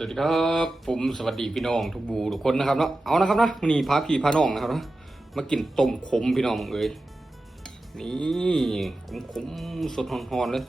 สวัสดีครับผมสวัสดีพี่น้องทุกบูทุกคนนะครับเนาะเอานะครับนะนี่พาพี่พาน้องนะครับนะมากินต้มขมพี่น้องเอ้ยนี่ขมขมสดหอนๆเลย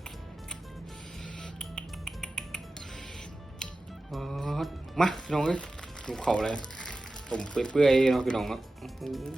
มาพี่น้องเอ้ยดูเข่าเลยต้มเปื่อยๆเนาะพี่น้องเนาะอื้อหือ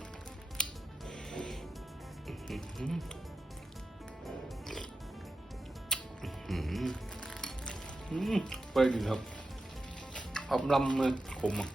อื้อหืออื้อหืออืมเปื่อยดีครับ อมลำเลยขมอะ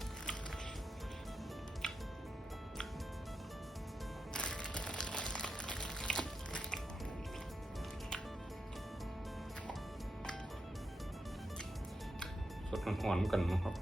สดหอนๆเหมือนกันนะครับ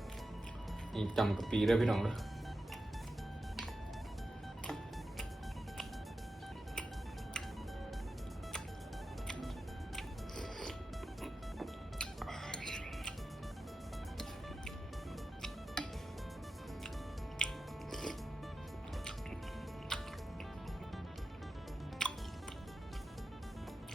นี่จำกะปีได้พี่น้องเลย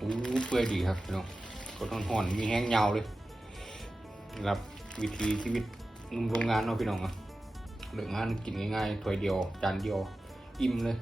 อู้เปื่อยดีครับพี่น้องก็นอนหอนมีแห้งยาวเลยรับวิธีชีวิตนุ่มโรงงานเนาะพี่น้องเนาะเลิกงานกินง่ายๆถ้วยเดียวจานเดียวอิ่มเลย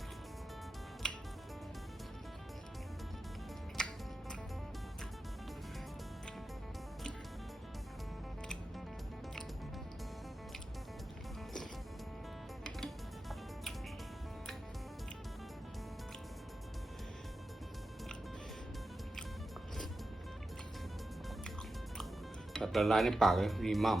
แบบละลายในปากเลยมีมั่ม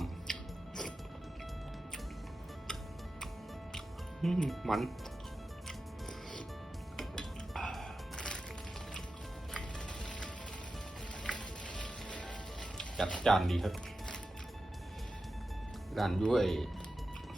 มันจัดจานดีครับร้านด้วย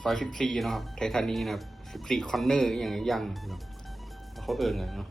ซอยสิบสี่นะครับ ไททานีนะครับสิบสี่คอนเนอร์อย่างยังเนาเขาเอิญกันเนาะ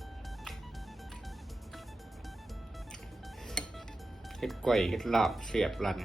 เฮ็ดก๋วยเฮ็ดลาบเสียบรัน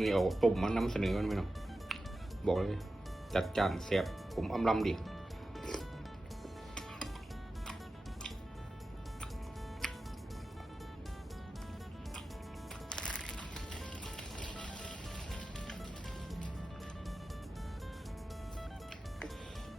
นี่เอาตุ่มมานำเสนอกันไปเนาะบอกเลย จัดจานเสียบผมอำลำดิ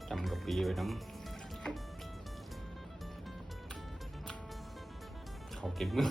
จำกับปีไว้น้ำเขากินมือ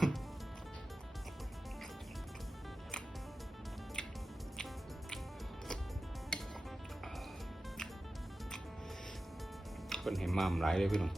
คนเห็นมามหลายเลยพี่น้อง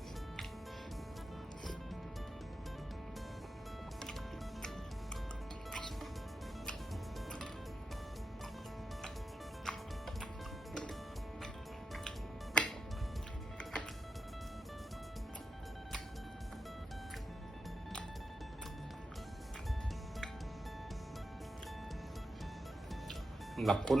สำหรับคน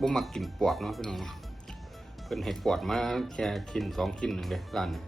บ่มักกินปวดเนาะพี่น้องเนาะ พิ่นให้ปวดมาแค่กินสองกินหนึ่งเลยร้านนี้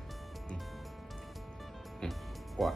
อืมนี่ปวด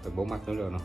แต่บ่มักเร็วๆเนาะ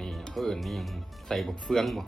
นี่เขาอื่นนี่ยังใส่บกเฟืองบ่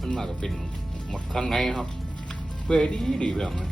มันมาก็เป็นหมดข้างในครับเปื่อยดีดีแบบนี้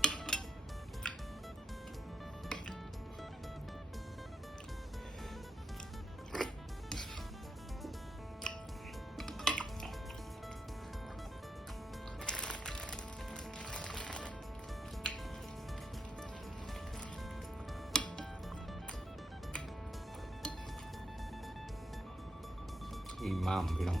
อีมามพี่น้อง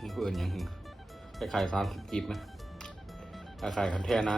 นี่เพื่อนยังคล้ายๆสามสิบกีบไหมคล้ายๆคันแท่นะ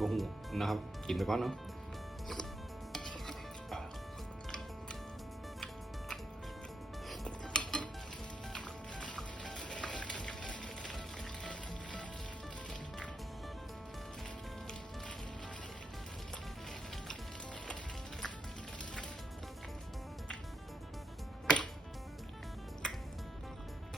บุ้งนะครับ กินไปก่อนเนาะ